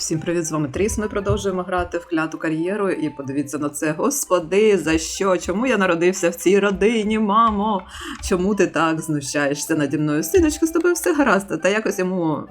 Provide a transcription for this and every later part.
Всім привіт, з вами Тріс. Ми продовжуємо грати в кляту кар'єру. І подивіться на це. Господи, за що? Чому я народився в цій родині, мамо? Чому ти так знущаєшся наді мною? Синочку, з тобою все гаразд. Та якось йому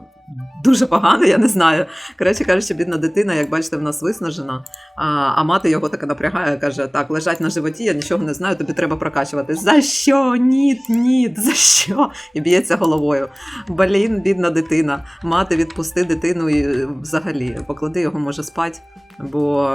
дуже погано, я не знаю. Коротше кажучи, бідна дитина, як бачите, в нас виснажена. А, а мати його таки напрягає, каже: так, лежать на животі, я нічого не знаю, тобі треба прокачувати. За що? Ні, ні, за що? І б'ється головою. Блін, бідна дитина. Мати, відпусти дитину і е, взагалі поклади його, може, спать, бо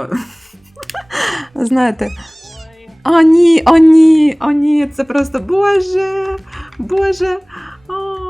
знаєте. О, ні, о, ні, о, ні, це просто Боже, Боже. О,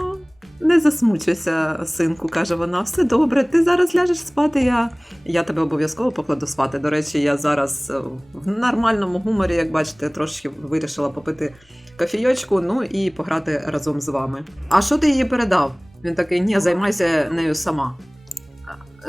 не засмучуйся, синку, каже вона. Все добре, ти зараз ляжеш спати. Я, я тебе обов'язково покладу спати. До речі, я зараз е, в нормальному гуморі, як бачите, трошки вирішила попити кофійочку, ну і пограти разом з вами. А що ти її передав? Він такий, ні, займайся нею сама.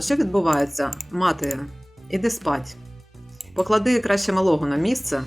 Що відбувається? Мати, іди спать. Поклади краще малого на місце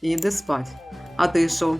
і йди спать. А ти що?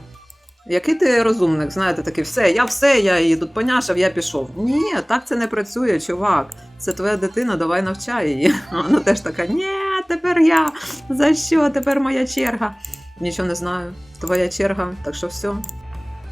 Який ти розумник, знаєте, такий, все, я все, я її тут поняшав, я пішов. Ні, так це не працює, чувак. Це твоя дитина, давай навчай її. Вона теж така, ні, тепер я. За що? Тепер моя черга. Нічого не знаю. Твоя черга, так що все.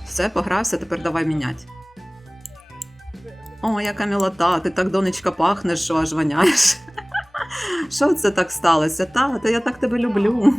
Все, погрався, тепер давай міняти. О, яка мілота, ти так, донечка, пахнеш, що аж воняєш. Що це так сталося? Та, та я так тебе люблю.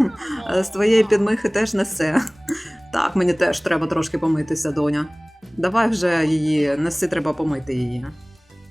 З твоєї підмихи теж несе. Так, мені теж треба трошки помитися, доня. Давай вже її, неси, треба помити її.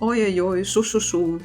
Ой-ой-ой, шу-шу-шу.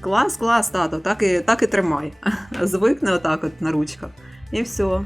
Клас, клас, тато, так і, так і тримай. Звикне отак от на ручках. І все.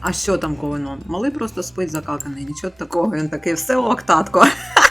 А що там ковино? Малий просто спить закаканий, нічого такого. Він такий, все ок, татко.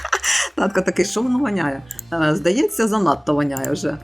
Татко такий, що воно воняє? Е, Здається, занадто воняє вже.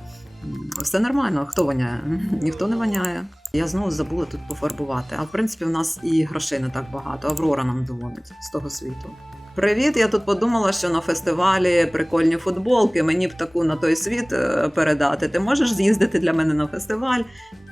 Все нормально, хто воняє? Ніхто не воняє. Я знову забула тут пофарбувати. А в принципі, в нас і грошей не так багато. Аврора нам дзвонить з того світу. Привіт, я тут подумала, що на фестивалі прикольні футболки. Мені б таку на той світ е, передати. Ти можеш з'їздити для мене на фестиваль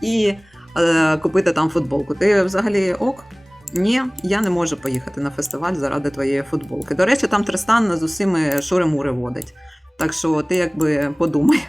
і е, купити там футболку. Ти взагалі ок? Ні, я не можу поїхати на фестиваль заради твоєї футболки. До речі, там Тристан з усіми шури-мури водить. Так що ти якби подумай.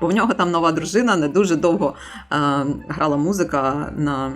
Бо в нього там нова дружина не дуже довго е, грала музика на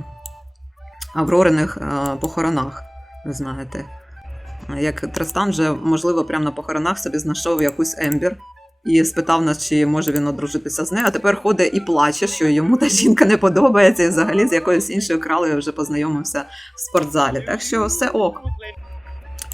Аврориних е, похоронах. Ви знаєте. Як Тристан вже, можливо, прямо на похоронах собі знайшов якусь ембір і спитав нас, чи може він одружитися з нею, а тепер ходить і плаче, що йому та жінка не подобається, і взагалі з якоюсь іншою кралею вже познайомився в спортзалі. Так що все ок.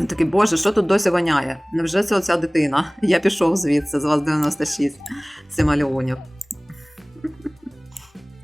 Він такий, боже, що тут досі воняє? Невже це оця дитина? Я пішов звідси, з вас 96 симальонів.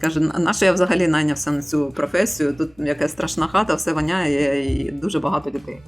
Каже, «На- на що я взагалі найнявся на цю професію? Тут якась страшна хата, все воняє і дуже багато дітей.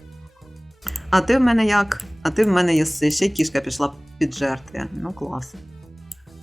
А ти в мене як? А ти в мене їси, ще й кішка пішла під жертві. Ну, клас.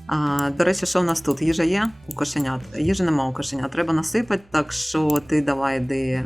А, до речі, що в нас тут? Їжа є у кошенят? Їжі нема у кошенят. Треба насипати, так що ти давай йди.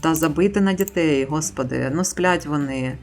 Та забити на дітей, господи, ну сплять вони.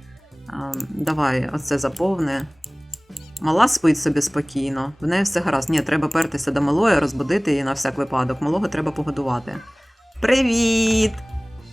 Давай, оце заповни. Мала спить собі спокійно, в неї все гаразд. Ні, треба пертися до малої, розбудити її на всяк випадок. Малого треба погодувати. Привіт!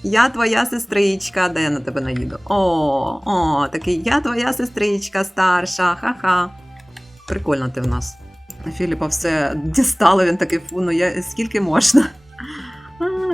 Я твоя сестричка, де я на тебе наїду? О, о, такий, я твоя сестричка старша, ха-ха. Прикольно ти в нас. Філіпа все дістало, він такий, фу, ну я скільки можна.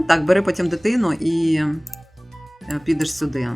Так, бери потім дитину і е, підеш сюди.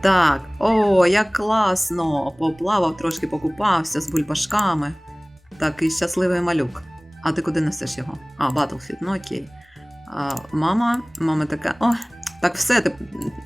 Так, о, як класно! Поплавав, трошки покупався з бульбашками. Такий щасливий малюк. А ти куди несеш його? А, Battlefield, ну окей. А, мама, мама така, о, так все, ти,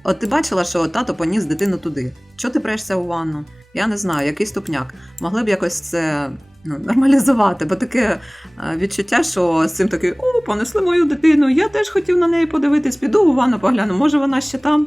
от ти бачила, що тато поніс дитину туди. Чого ти прешся у ванну? Я не знаю, який ступняк. Могли б якось це ну, нормалізувати, бо таке е, відчуття, що цим такий, о, понесли мою дитину, я теж хотів на неї подивитись, піду у ванну погляну, може вона ще там.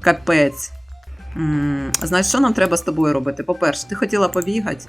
Капець. Знаєш, що нам треба з тобою робити? По-перше, ти хотіла побігати.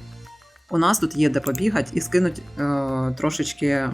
У нас тут є де побігати і скинуть е, трошечки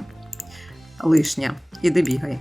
лишнє. Іди бігай.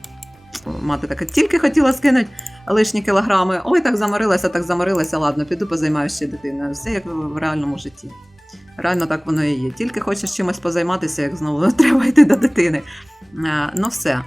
Мати така, тільки хотіла скинути лишні кілограми. Ой, так заморилася, так заморилася. Ладно, піду позаймаюся ще дитиною. Все як в реальному житті. Реально так воно і є. Тільки хочеш чимось позайматися, як знову треба йти до дитини. Е, ну все.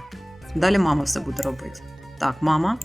Далі мама все буде робити. Так, мама.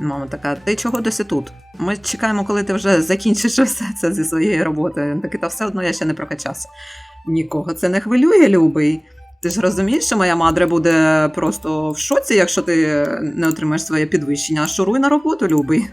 Мама така, ти чого досі тут? Ми чекаємо, коли ти вже закінчиш все це зі своєї роботи. Так, та все одно я ще не прокачався. Нікого це не хвилює, любий. Ти ж розумієш, що моя мадре буде просто в шоці, якщо ти не отримаєш своє підвищення. Шуруй на роботу, любий.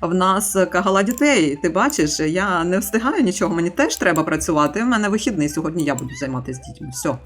В нас кагала дітей. Ти бачиш, я не встигаю нічого, мені теж треба працювати. У мене вихідний сьогодні я буду займатися дітьми. Все.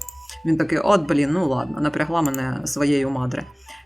Він такий, от блін, ну ладно, напрягла мене своєю мадре.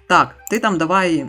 Так, ти там давай,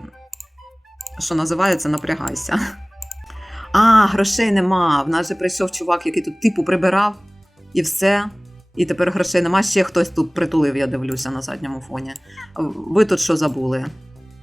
що називається, напрягайся. А, грошей нема. В нас же прийшов чувак, який тут типу прибирав, і все. І тепер грошей нема. Ще хтось тут притулив, я дивлюся на задньому фоні. Ви тут що забули?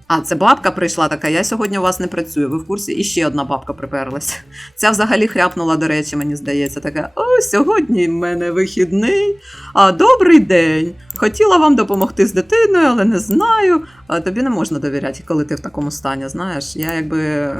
А, це бабка прийшла така, я сьогодні у вас не працюю. Ви в курсі? І ще одна бабка приперлась. Ця взагалі хряпнула, до речі, мені здається, така: о, сьогодні в мене вихідний. А добрий день. Хотіла вам допомогти з дитиною, але не знаю. А тобі не можна довіряти, коли ти в такому стані, знаєш. Я якби.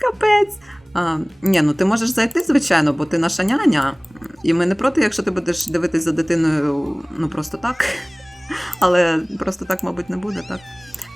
Капець. А, ні, ну ти можеш зайти, звичайно, бо ти наша няня. І ми не проти, якщо ти будеш дивитись за дитиною, ну просто так. Але просто так, мабуть, не буде, так?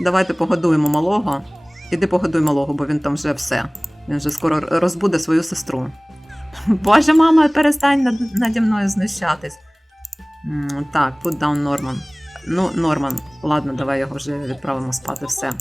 Давайте погодуємо малого. Іди погодуй малого, бо він там вже все. Він вже скоро розбуде свою сестру. Боже, мама, перестань над, наді мною знущатись. Так, put down Норман. Ну, Норман, ладно, давай його вже відправимо спати, все.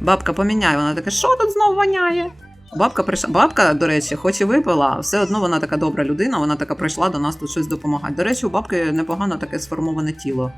Бабка поміняє, вона така, що тут знову воняє? Бабка прийшла. Бабка, до речі, хоч і випила, все одно вона така добра людина, вона така прийшла до нас тут щось допомагати. До речі, у бабки непогано таке сформоване тіло.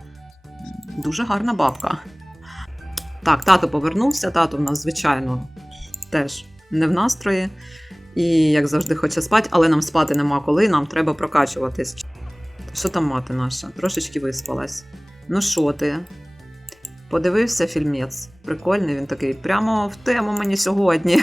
Дуже гарна бабка. Так, тато повернувся, тато в нас, звичайно, теж не в настрої. І, як завжди, хоче спати, але нам спати нема коли, нам треба прокачуватись. Що там мати наша? Трошечки виспалась. Ну що ти? Подивився фільмець. Прикольний він такий. Прямо в тему мені сьогодні.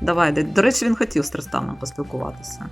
Давай, до речі, він хотів з Тристаном поспілкуватися.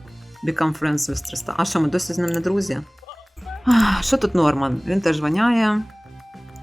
Become friends with Tristan. А що, ми досі з ним не друзі? Що тут Норман? Він теж воняє.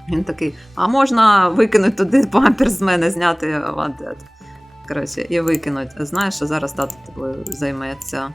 Він такий, а можна викинути туди памперс з мене, зняти вантет. Коротше, і викинуть. Знаєш, що зараз тато тобою займеться.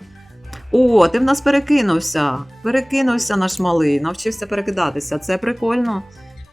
О, ти в нас перекинувся. Перекинувся наш малий, навчився перекидатися. Це прикольно.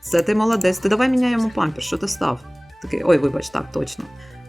Це ти молодець. Ти давай міняй йому памперс, що ти став? Такий, ой, вибач, так, точно.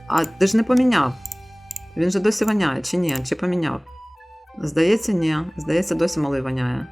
А ти ж не поміняв. Він же досі воняє, чи ні? Чи поміняв? Здається, ні. Здається, досі малий воняє.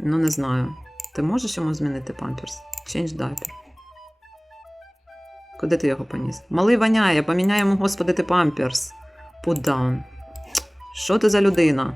Ну, не знаю. Ти можеш йому змінити памперс? Change diaper. Куди ти його поніс? Малий воняє, поміняй йому, господи, ти памперс. Put down. Що ти за людина?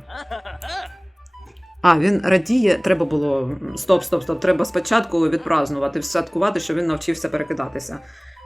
А, він радіє, треба було. Стоп, стоп, стоп. Треба спочатку відпразнувати, святкувати, що він навчився перекидатися.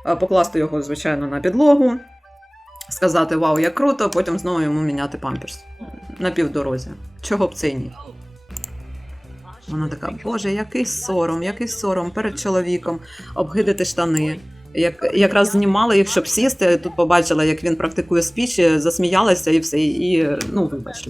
А, Покласти його, звичайно, на підлогу, сказати Вау, як круто, потім знову йому міняти памперс. На півдорозі. Чого б це ні? Вона така, боже, який сором, який сором перед чоловіком обгидати штани. Як, якраз знімала їх, щоб сісти, тут побачила, як він практикує спіч, засміялася і все. І, ну, вибач.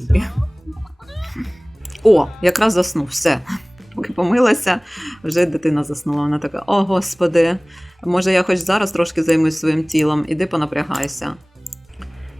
О, якраз заснув, все. Поки помилася, вже дитина заснула. Вона така: о, господи, може, я хоч зараз трошки займусь своїм тілом, іди понапрягайся.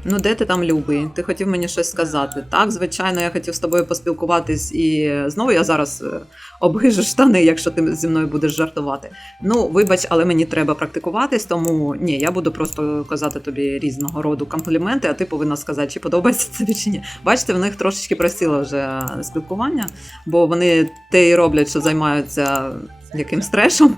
Ну, де ти там, любий? Ти хотів мені щось сказати. Так, звичайно, я хотів з тобою поспілкуватись, і знову я зараз е, обгижу штани, якщо ти зі мною будеш жартувати. Ну, вибач, але мені треба практикуватись, тому ні, я буду просто казати тобі різного роду компліменти, а ти повинна сказати, чи подобається тобі чи ні. Бачите, в них трошечки просіло вже спілкування, бо вони те і роблять, що займаються якимсь трешом,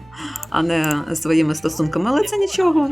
а не своїми стосунками. Але це нічого.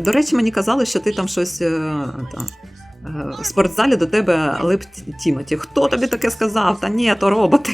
До речі, мені казали, що ти там щось. е, Та, е, в спортзалі до тебе лип Тімоті. Хто тобі таке сказав? Та ні, то роботи.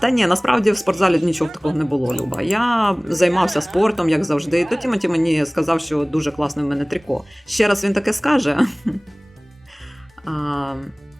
Та ні, насправді в спортзалі нічого такого не було, Люба. Я займався спортом, як завжди. То Тімоті мені сказав, що дуже класне в мене трико. Ще раз він таке скаже.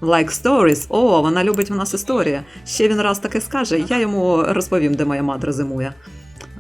Like stories. О, вона любить в нас історія. Ще він раз таке скаже, я йому розповім, де моя мадра зимує.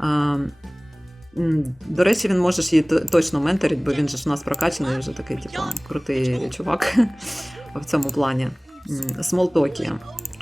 А, до речі, він може її точно менторить, бо він же ж у нас прокачаний, вже такий, типу, крутий чувак в цьому плані. Смолтокі.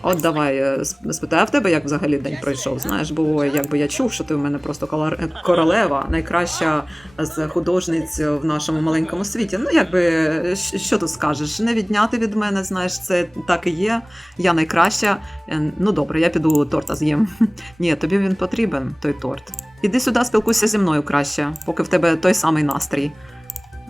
От давай е, спитаю, в тебе як взагалі день пройшов? Знаєш, бо якби я чув, що ти в мене просто колар- королева, найкраща з художниць в нашому маленькому світі. Ну, якби е, що тут скажеш? Не відняти від мене, знаєш, це так і є. Я найкраща. Е, Ну добре, я піду торта з'їм. Ні, тобі він потрібен, той торт. Іди сюди, спілкуйся зі мною краще, поки в тебе той самий настрій.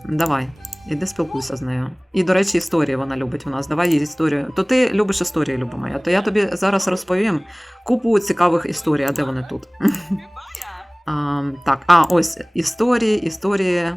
Давай. Іди спілкуйся з нею. І, до речі, історії вона любить у нас. Давай їй історію. То ти любиш історії, люба моя. То я тобі зараз розповім купу цікавих історій, а де вони тут? а, так, а ось історії, історії.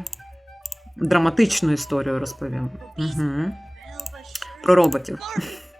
Драматичну історію розповім. Угу. Про роботів.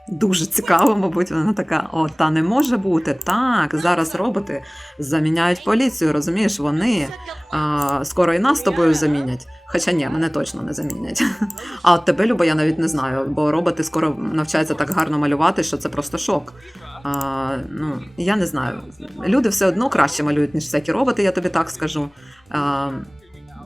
Дуже цікаво, мабуть, вона така: о, та не може бути. Так, зараз роботи заміняють поліцію, розумієш, вони а, скоро і нас з тобою замінять. Хоча ні, мене точно не замінять. А от тебе, Люба, я навіть не знаю, бо роботи скоро навчаються так гарно малювати, що це просто шок. А, ну, я не знаю. Люди все одно краще малюють, ніж всякі роботи, я тобі так скажу. А,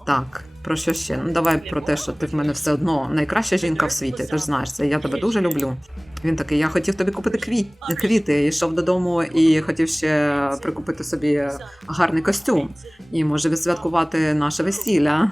так, про що ще? Ну, давай про те, що ти в мене все одно найкраща жінка в світі. Ти ж знаєш це, я тебе дуже люблю. Він такий: я хотів тобі купити квіт, квіти, йшов додому і хотів ще прикупити собі гарний костюм. І може відсвяткувати наше весілля,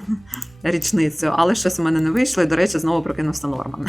річницю, але щось у мене не вийшло, і, до речі, знову прокинувся Норман.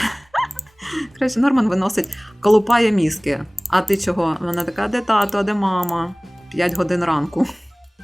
Коротше, Норман виносить, колупає мізки. А ти чого? Вона така, де тато, а де мама? П'ять годин ранку.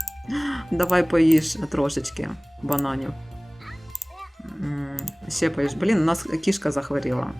Давай поїж трошечки бананів. Ще поїж. Блін, у нас кішка захворіла.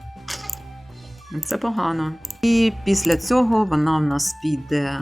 Це погано. І після цього вона в нас піде.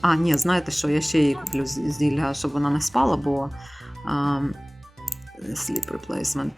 А, ні, знаєте що, я ще їй куплю зілля, щоб вона не спала, бо а, sleep replacement.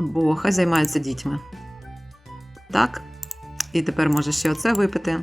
Бо хай займається дітьми. Так. І тепер може ще оце випити.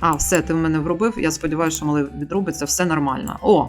А, все, ти в мене врубив. Я сподіваюся, що малий відрубиться, все нормально. О,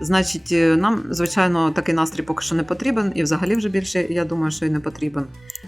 значить, е, нам, звичайно, такий настрій поки що не потрібен, і взагалі вже більше, я думаю, що і не потрібен.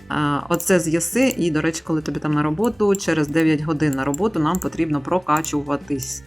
А, Оце з'їси, і, до речі, коли тобі там на роботу, через 9 годин на роботу нам потрібно прокачуватись.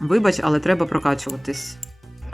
Вибач, але треба прокачуватись.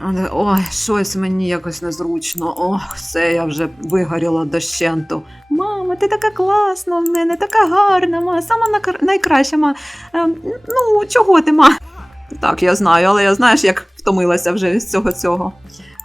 Але, Ой, щось мені якось незручно. Ох, все, я вже вигоріла дощенту. Мама, ти така класна в мене, така гарна, ма, сама найкраща, ма. Ем, ну, чого ти, ма? Так, я знаю, але я знаєш, як втомилася вже з цього цього.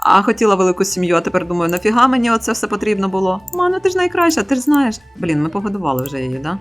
А хотіла велику сім'ю, а тепер думаю, нафіга мені оце все потрібно було? Ма, ну ти ж найкраща, ти ж знаєш. Блін, ми погодували вже її, да?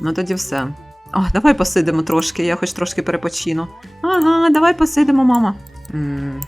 Ну тоді все. О, давай посидимо трошки, я хоч трошки перепочину. Ага, давай посидимо, мама. м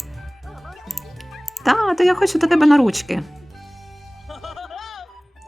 то я хочу до тебе на ручки.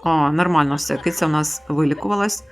О, нормально все. Киця у нас вилікувалась.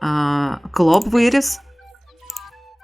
А, клоп виріс.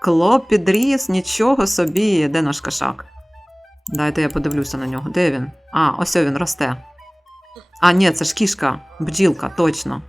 Клоп підріс, нічого собі. Де наш кошак? Дайте я подивлюся на нього. Де він? А, ось він росте. А, ні, це ж кішка, бджілка, точно.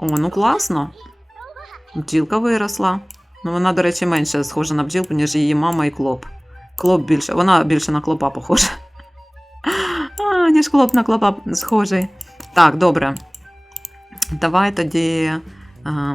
О, ну класно. Бджілка виросла. Ну, вона, до речі, менше схожа на бджілку, ніж її мама і клоп. Клоп більше. Вона більше на клопа похожа. А, ніж клоп на клопа схожий. Так, добре. Давай тоді а,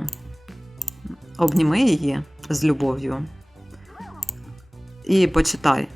обніми її з любов'ю. І почитай.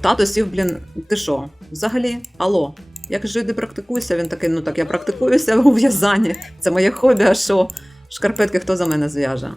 Тато сів, блін, ти що? Взагалі, алло. Я кажу, іди практикуйся. Він такий, ну так, я практикуюся у в'язанні. Це моє хобі, а що? Шкарпетки хто за мене зв'яже?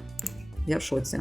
Я в шоці.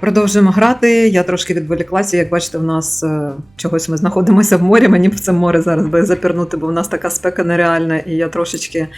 Продовжуємо грати. Я трошки відволіклася. Як бачите, в нас е, чогось ми знаходимося в морі. Мені б це море зараз би запірнути, бо в нас така спека нереальна, і я трошечки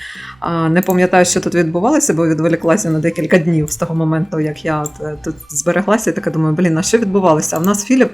не пам'ятаю, що тут відбувалося, бо відволіклася на декілька днів з того моменту, як я е, тут збереглася. І така думаю, блін, а що відбувалося? А в нас Філіп,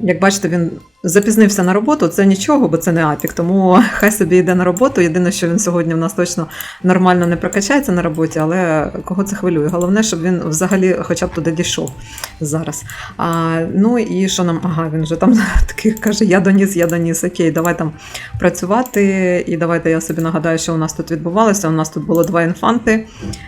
як бачите, він запізнився на роботу. Це нічого, бо це не Апік, тому хай собі йде на роботу. Єдине, що він сьогодні в нас точно нормально не прокачається на роботі, але кого це хвилює? Головне, щоб він взагалі хоча б туди дійшов зараз. А, ну і що нам? Ага, він вже там такий каже: Я доніс, я доніс. Окей, давай там працювати. І давайте я собі нагадаю, що у нас тут відбувалося. У нас тут було два інфанти,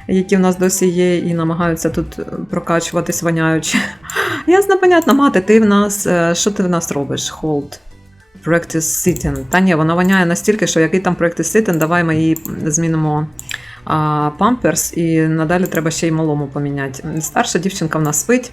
які в нас досі є, і намагаються тут прокачуватись воняючи. Ясно, понятно, мати, ти в нас е, що ти в нас робиш? Hold. Practice sitting. Та ні, вона воняє настільки, що який там practice sitting, давай ми її змінимо а, памперс, і надалі треба ще й малому поміняти. Старша дівчинка в нас спить.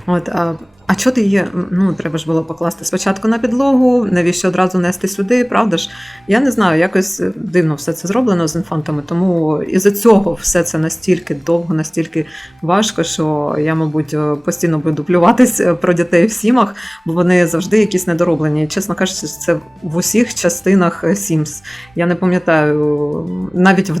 От, а, А чого ти її, ну, треба ж було покласти спочатку на підлогу, навіщо одразу нести сюди, правда ж? Я не знаю, якось дивно все це зроблено з інфантами, тому із-за цього все це настільки довго, настільки важко, що я, мабуть, е, постійно буду плюватись е, про дітей в сімах, бо вони завжди якісь недороблені. Чесно кажучи, це в усіх частинах е, Sims. Я не пам'ятаю, навіть в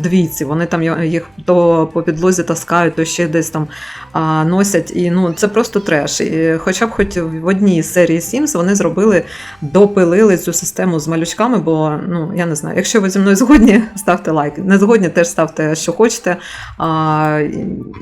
двійці вони там їх то по підлозі таскають, то ще десь там носять. І ну це просто треш. І, хоча б хоч в одній серії Sims вони зробили, допилили цю систему з малючками, бо ну я не знаю, якщо ви зі мною згодні, ставте лайк. Не згодні, теж ставте, що хочете. А,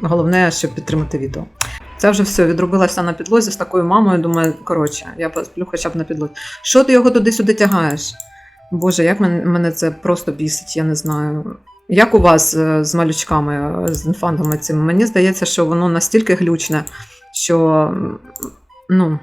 Головне, щоб підтримати відео. Це вже все відробилася на підлозі з такою мамою. Думаю, коротше, я посплю хоча б на підлозі. Що ти його туди-сюди тягаєш? Боже, як мене, мене це просто бісить, я не знаю. Як у вас е, з малючками, е, з інфантами цими? Мені здається, що воно настільки глючне, що ну,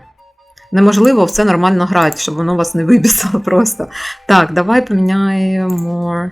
неможливо все нормально грати, щоб воно вас не вибісило просто. Так, давай поміняємо.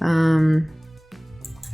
Ем,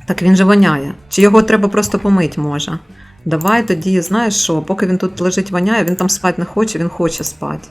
так він же воняє. Чи його треба просто помити може? Давай тоді, знаєш що, поки він тут лежить воняє, він там спати не хоче, він хоче спати.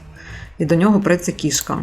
І до нього прийде кішка.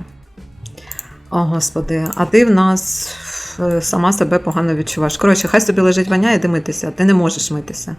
О, господи, а ти в нас е, сама себе погано відчуваєш. Коротше, хай собі лежить воняє, іди митися, ти не можеш митися.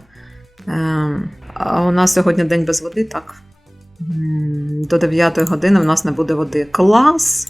Ем, а у нас сьогодні день без води, так? До 9 години у нас не буде води. Клас!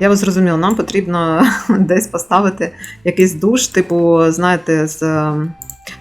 Я вас зрозуміла, нам потрібно десь поставити якийсь душ, типу, знаєте, з. ем,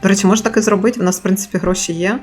До речі, може так і зробити, в нас, в принципі, гроші є.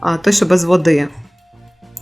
А, той, що без води.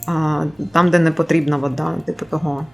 А, там, де не потрібна вода, типу того.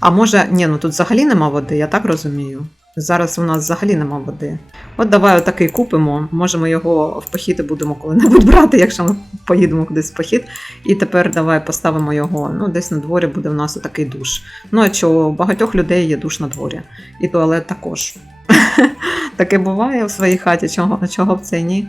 А може, ні, ну тут взагалі нема води, я так розумію. Зараз у нас взагалі нема води. От давай отакий купимо. Може, ми його в похід будемо коли-небудь брати, якщо ми поїдемо кудись в похід. І тепер давай поставимо його. Ну, десь на дворі буде в нас отакий душ. Ну, а що у багатьох людей є душ на дворі. І туалет також. Таке буває в своїй хаті, чого, чого б це ні.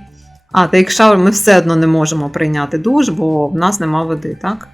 А, та якщо ми все одно не можемо прийняти душ, бо в нас нема води, так?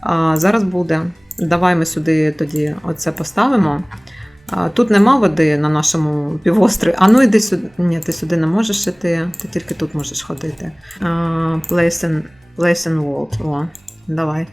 А, зараз буде. Давай ми сюди тоді оце поставимо. Тут нема води на нашому півострові. А ну йди сюди. Ні, ти сюди не можеш іти, ти тільки тут можеш ходити. Place, in, place in world. О, давай.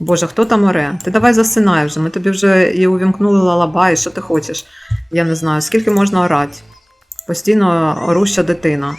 Боже, хто там оре? Ти давай засинай вже. Ми тобі вже і увімкнули лалабай, що ти хочеш. Я не знаю, скільки можна орати. Постійно оруща дитина.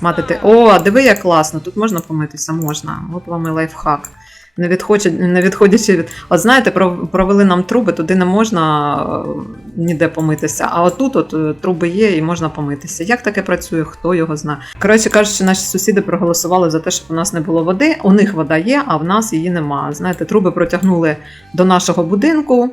Мати ти. О, диви, як класно, тут можна помитися, можна. От вам і лайфхак. Не, відходячи, не відходячи від. От знаєте, пров- провели нам труби, туди не можна е, ніде помитися. А отут от е, труби є і можна помитися. Як таке працює, хто його знає. Коротше кажучи, наші сусіди проголосували за те, щоб у нас не було води. У них вода є, а в нас її нема. Знаєте, труби протягнули до нашого будинку.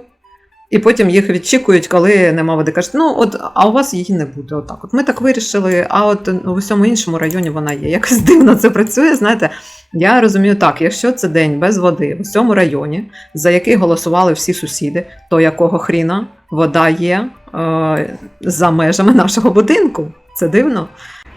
І потім їх відчікують, коли нема води. Кажуть, ну от, а у вас її не буде. Отак. От ми так вирішили, а от у всьому іншому районі вона є. Якось дивно це працює. Знаєте, я розумію так, якщо це день без води в усьому районі, за який голосували всі сусіди, то якого хріна вода є е, за межами нашого будинку? Це дивно.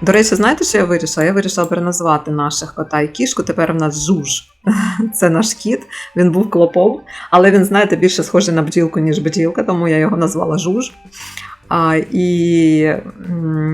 До речі, знаєте, що я вирішила? Я вирішила переназвати наших кота і кішку. Тепер в нас жуж. Це наш кіт. Він був клопом, але він, знаєте, більше схожий на бджілку, ніж бджілка, тому я його назвала жуж. А, і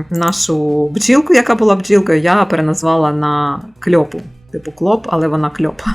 нашу бджілку, яка була бджілкою, я переназвала на кльопу. Типу клоп, але вона кльопа.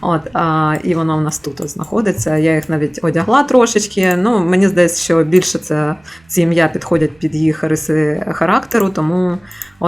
От, а, і вона у нас тут знаходиться. Я їх навіть одягла трошечки. Ну, мені здається, що більше це, ці ім'я підходять під їх риси характеру, тому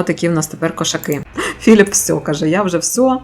такі в нас тепер кошаки. Філіп все каже, я вже все.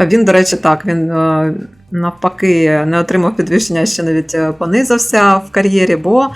Він, до речі, так, він е, навпаки не отримав підвищення, ще навіть е, понизився в кар'єрі, бо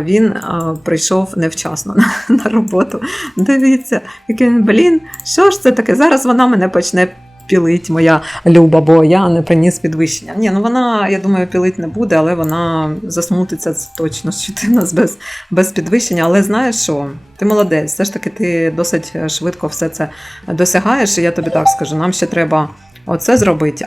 він е, прийшов невчасно на, на роботу. Дивіться, який він, блін, що ж це таке? Зараз вона мене почне пілить, моя люба, бо я не приніс підвищення. Ні, ну вона, я думаю, пілить не буде, але вона засмутиться точно, що ти в нас без, без підвищення. Але знаєш що? Ти молодець, все ж таки ти досить швидко все це досягаєш, і я тобі так скажу, нам ще треба. Оце зробити,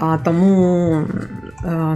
а тому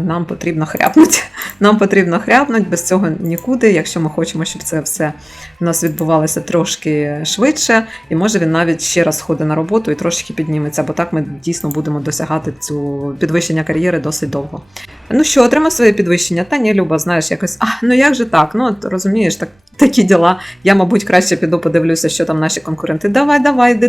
нам потрібно хряпнути Нам потрібно хряпнути, без цього нікуди, якщо ми хочемо, щоб це все у нас відбувалося трошки швидше, і може він навіть ще раз ходить на роботу і трошки підніметься, бо так ми дійсно будемо досягати цю підвищення кар'єри досить довго. Ну що, отримав своє підвищення? Та ні, Люба, знаєш, якось, а ну як же так? Ну розумієш, так, такі діла. Я, мабуть, краще піду подивлюся, що там наші конкуренти. Давай, давай, йди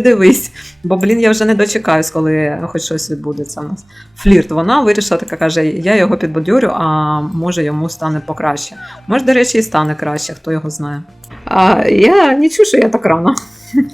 дивись. Бо, блін, я вже не дочекаюсь, коли хоч щось відбудеться у нас. Флірт. Вона вирішила, така каже: я його підбадьорю, а може йому стане покраще. Може, до речі, і стане краще, хто його знає. А я нічого, що я так рано.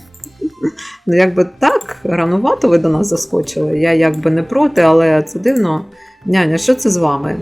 Ну, якби так, ранувато ви до нас заскочили. Я якби не проти, але це дивно. Няня, що це з вами?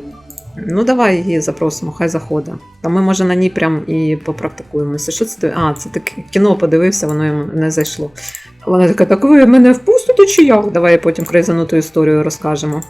Ну, давай її запросимо, хай заходить. Та ми, може, на ній прям і попрактикуємося. Що це? А, це таке кіно подивився, воно йому не зайшло. Вона така, так ви мене впустите чи як? Давай потім кризануту історію розкажемо.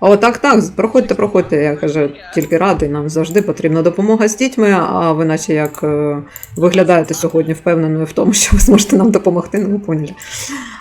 О, так, так, проходьте, проходьте. Я кажу, тільки радий, нам завжди потрібна допомога з дітьми, а ви наче як е, виглядаєте сьогодні впевненою в тому, що ви зможете нам допомогти, ну ви поняли.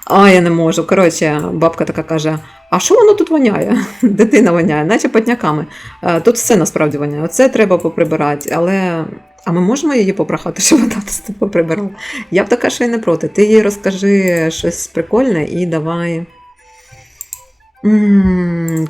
А я не можу. Коротше, бабка така каже: а що воно тут воняє? Дитина воняє, наче потняками. Е, Тут все насправді воняє. Оце треба поприбирати, але. А ми можемо її попрохати, щоб вона тут поприбирала? Я б така, що й не проти. Ти їй розкажи щось прикольне і давай.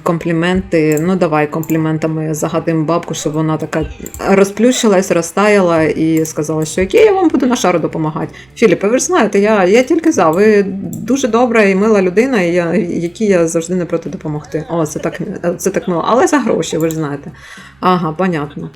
Компліменти. Ну, давай компліментами загадуємо бабку, щоб вона така розплющилась, розтаяла і сказала, що яке я вам буду на шару допомагати. Філіпе, ви ж знаєте, я, я тільки за. Ви дуже добра і мила людина, і я, якій я завжди не проти допомогти. О, це так, це так мило. Але за гроші, ви ж знаєте. Ага, понятно.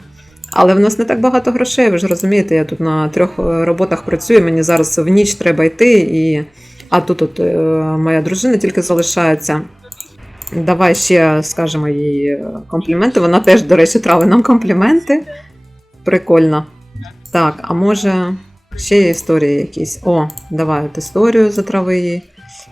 Але в нас не так багато грошей, ви ж розумієте, я тут на трьох е, роботах працюю, мені зараз в ніч треба йти, і... а тут от, е, моя дружина тільки залишається. Давай ще скажемо їй е, компліменти. Вона теж, до речі, трави нам компліменти. Прикольно. Так, а може ще є історії якісь. О, давай от історію затрави її.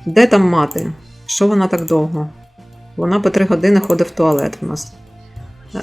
Де там мати? Що вона так довго? Вона по три години ходить в туалет в нас.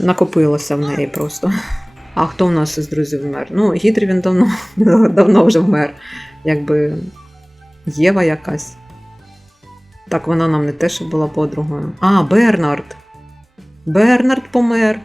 Накопилося в неї просто. А хто в нас із друзів вмер? Ну, Гідрі він давно, давно вже вмер. Якби Єва якась. Так, вона нам не те, що була подругою. А, Бернард. Бернард помер.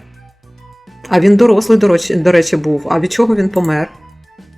А він дорослий, до речі, був. А від чого він помер?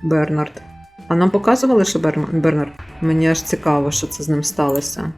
Бернард. А нам показували, що Берм- Бернард? Мені аж цікаво, що це з ним сталося.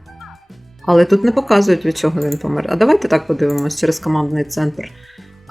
Але тут не показують, від чого він помер. А давайте так подивимось через командний центр.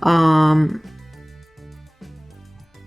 А,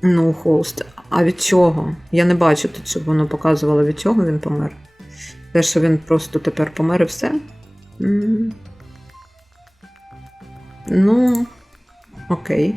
ну, хост. А від чого? Я не бачу тут, щоб воно показувало, від чого він помер. Те, що він просто тепер помер і все. Ну, окей.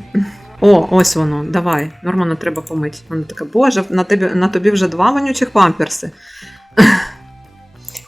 О, ось воно, давай. Нормально треба помити. Вона така, боже, на тобі, на тобі вже два вонючих памперси.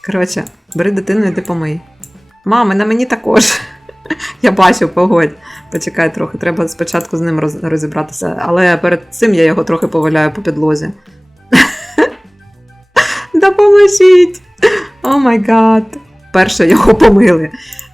Коротше, бери дитину, іди помий. Мами, на мені також. Я бачу, погодь. Почекай трохи, треба спочатку з ним роз- розібратися. Але перед цим я його трохи поваляю по підлозі. Допоможіть! О май гад! Перше його помили.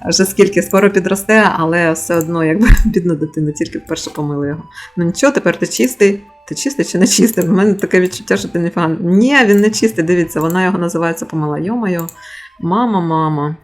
Вже скільки скоро підросте, але все одно, якби бідна дитина, тільки вперше помили його. Ну нічого, тепер ти чистий. Ти чистий чи не чистий? У мене таке відчуття, що ти не фан. Ні, він не чистий, дивіться, вона його називається помила. Йомайо, мама, мама.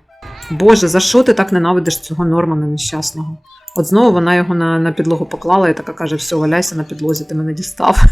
Боже, за що ти так ненавидиш цього Нормана нещасного? От знову вона його на, на підлогу поклала і така каже: все, валяйся на підлозі, ти мене дістав.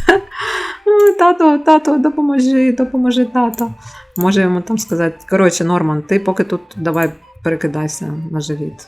Тато, тато, допоможи, допоможи, тато. Може йому там сказати: коротше, Норман, ти поки тут давай перекидайся на живіт.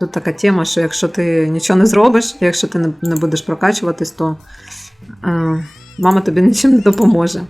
Тут така тема, що якщо ти нічого не зробиш, якщо ти не, будеш прокачуватись, то е, мама тобі нічим не допоможе.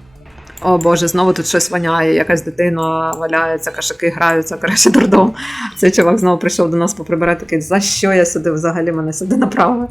О Боже, знову тут щось воняє, якась дитина валяється, кашаки граються, краще дурдом. Цей чувак знову прийшов до нас поприбирати такий, за що я сюди взагалі мене сюди направили?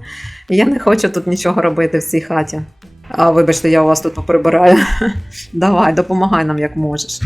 Я не хочу тут нічого робити в цій хаті. А вибачте, я у вас тут поприбираю. Давай, допомагай нам як можеш.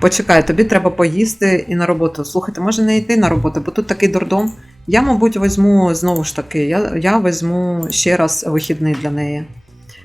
Почекай, тобі треба поїсти і на роботу. Слухайте, може не йти на роботу, бо тут такий дурдом. Я, мабуть, візьму знову ж таки, я, я візьму ще раз вихідний для неї.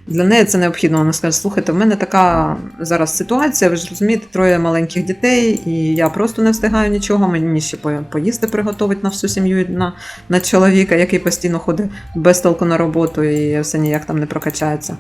Для неї це необхідно. Вона скаже: слухайте, в мене така зараз ситуація, ви ж розумієте, троє маленьких дітей, і я просто не встигаю нічого. Мені ще поїсти приготувати на всю сім'ю на, на чоловіка, який постійно ходить без толку на роботу і все ніяк там не прокачається.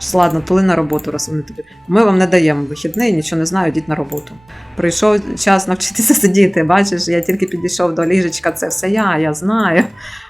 Що, ладно, тули на роботу, раз вони тобі. Ми вам не даємо вихідний, нічого не знаю, йдіть на роботу. Прийшов час навчитися сидіти. Бачиш, я тільки підійшов до ліжечка, це все я, я знаю.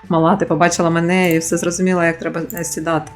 Мала, ти побачила мене і все зрозуміла, як треба сідати.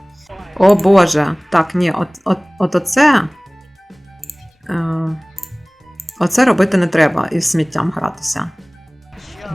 О Боже, так, ні, от, от, от оце. Е, оце робити не треба і з сміттям гратися.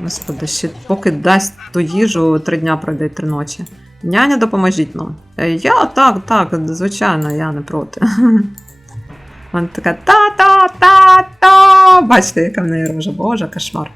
Господи, ще поки дасть ту їжу, три дня пройде три ночі. Няня, допоможіть нам. Е, Я так, так, звичайно, я не проти. Вона така та-та-та-та. Бачите, яка в неї рожа, боже, кошмар.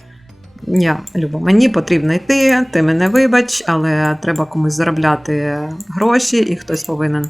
Ні, Люба, мені потрібно йти, ти мене вибач, але треба комусь заробляти гроші, і хтось повинен,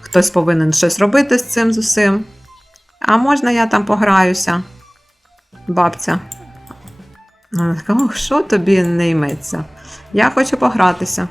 хтось повинен щось робити з цим з усім. А можна я там пограюся, бабця? Вона така, ох, що тобі не йметься? Я хочу погратися.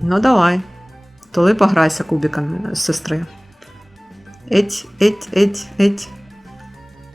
Ну, давай. Толи пограйся кубиками з сестри. Еть, еть, еть, еть.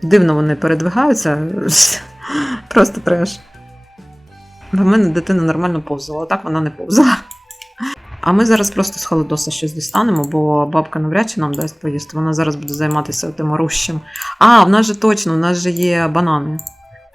Дивно вони передвигаються. Просто треш. В мене дитина нормально повзала, так вона не повзала. А ми зараз просто з холодоса щось дістанемо, бо бабка навряд чи нам дасть поїсти. Вона зараз буде займатися тим орущим. А, в нас же точно, в нас же є банани.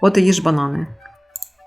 От і їж банани.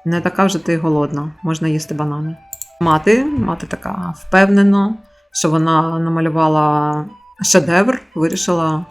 Не така вже ти голодна, можна їсти банани. Мати, мати така впевнена, що вона намалювала шедевр, вирішила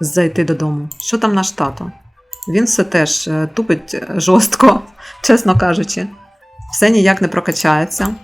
зайти додому. Що там наш тато? Він все теж е, тупить жорстко, чесно кажучи. Все ніяк не прокачається.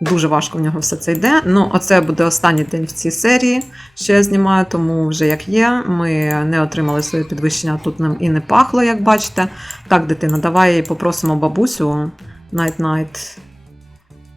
Дуже важко в нього все це йде. Ну, оце буде останній день в цій серії, що я знімаю, тому вже як є. Ми не отримали своє підвищення, тут нам і не пахло, як бачите. Так, дитина, давай попросимо бабусю Night Night.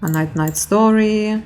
Night Night Story.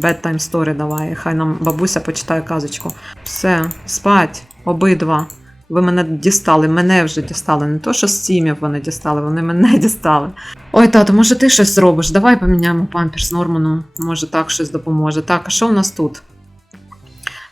Bedtime Story давай. Хай нам бабуся почитає казочку. Все, спать, обидва. Ви мене дістали, мене вже дістали. Не то, що з сім'їв вони дістали, вони мене дістали. Ой, тато, може ти щось зробиш? Давай поміняємо памперс Норману. Може так щось допоможе. Так, а що в нас тут?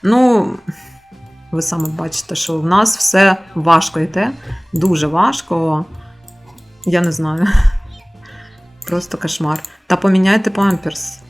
Ну, ви саме бачите, що в нас все важко йде. Дуже важко. Я не знаю. Просто кошмар. Та поміняйте памперс.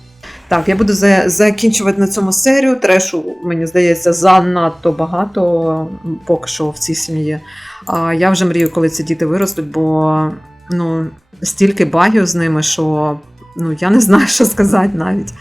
Так, я буду за- закінчувати на цьому серію. Трешу, мені здається, занадто багато поки що в цій сім'ї. А я вже мрію, коли ці діти виростуть, бо ну, стільки багів з ними, що ну, я не знаю, що сказати навіть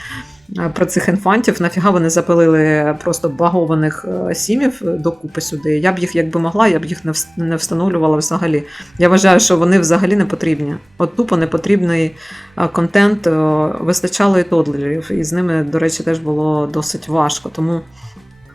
про цих інфантів. Нафіга вони запилили просто багованих е, сім'їв докупи сюди. Я б їх, якби могла, я б їх не встановлювала взагалі. Я вважаю, що вони взагалі не потрібні. От тупо не потрібний е, контент. е, Вистачало і тодлерів, і з ними, до речі, теж було досить важко. Тому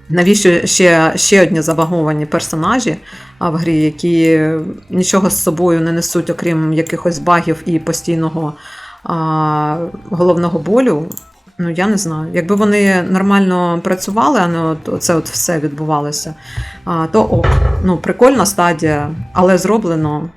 навіщо ще, ще одні забаговані персонажі в грі, які нічого з собою не несуть, окрім якихось багів і постійного а, головного болю. Ну, я не знаю. Якби вони нормально працювали, а не от це от все відбувалося, то ок. Ну, прикольна стадія, але зроблено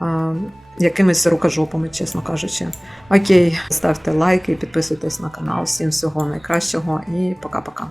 а, якимись рукожопами, чесно кажучи. Окей, ставте лайки, підписуйтесь на канал. Всім всього найкращого і пока-пока.